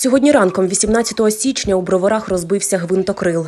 Сьогодні ранком, 18 січня, у броварах розбився гвинтокрил.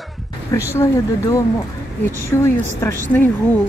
Прийшла я додому і чую страшний гул.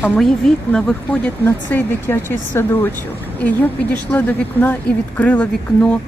А мої вікна виходять на цей дитячий садочок. І я підійшла до вікна і відкрила вікно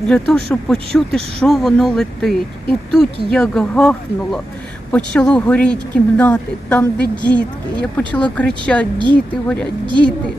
для того, щоб почути, що воно летить. І тут як гахнуло, почало горіти кімнати, там, де дітки. Я почала кричати: діти горять, діти.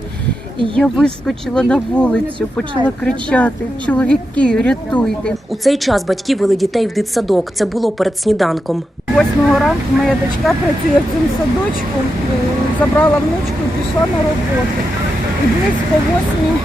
І я вискочила на вулицю, почала кричати: чоловіки, рятуйте. У цей час батьки вели дітей в дитсадок. Це було перед сніданком. Восьмого ранку моя дочка працює в цьому садочку, е, забрала внучку і пішла на роботу. І близько восьмі,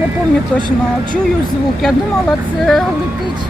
не пам'ятаю точно, чую звук. Я думала, це летить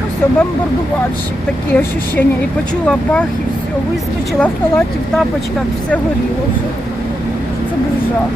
ну, все, бомбардувальщик, такі ощущення. І почула бах, і все, вискочила в халаті, в тапочках, все горіло вже.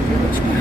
Дівчатка.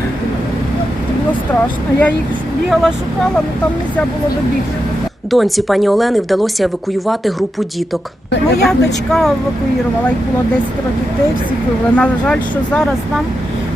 Це було страшно. Я їх бігала, шукала, але там не можна було добігти. Доньці пані Олени вдалося евакуювати групу діток. Моя дочка евакуювала, їх було 10 дітей, всі пили. На жаль, що зараз там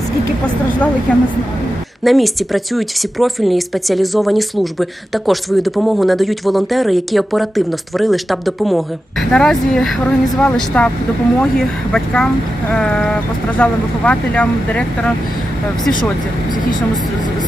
скільки постраждалих, я не знаю. На місці працюють всі профільні і спеціалізовані служби. Також свою допомогу надають волонтери, які оперативно створили штаб допомоги. Наразі організували штаб допомоги батькам, е, постраждалим вихователям, директорам. Е, Всі шоці, в психічному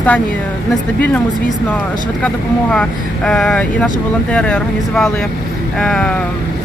стані нестабільному, звісно. Швидка допомога е, і наші волонтери організували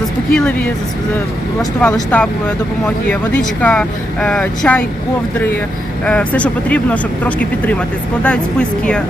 заспокійливі, зас- влаштували штаб допомоги, водичка, е, чай, ковдри, е, все, що потрібно, щоб трошки підтримати. Складають списки е,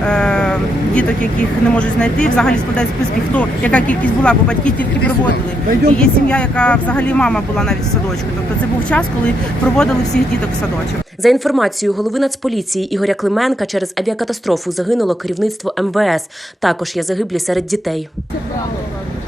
діток, яких не можуть знайти. Взагалі складають списки, хто яка кількість була, бо батьки тільки приводили. І є сім'я, яка взагалі мама була навіть в садочку. Тобто це був час, коли проводили всіх діток в садочок. За інформацією голови Нацполіції Ігоря Клименка, через авіакатастрофу загинуло керівництво МВС. Також є загиблі серед дітей.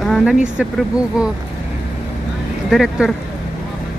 Е, На місце прибув директор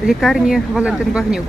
лікарні Валентин Багнюк.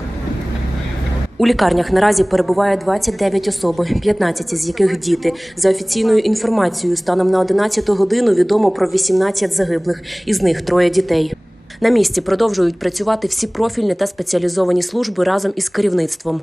У лікарнях наразі перебуває 29 особи, 15 із яких діти. За офіційною інформацією, станом на 11 годину відомо про 18 загиблих, із них троє дітей. На місці продовжують працювати всі профільні та спеціалізовані служби разом із керівництвом.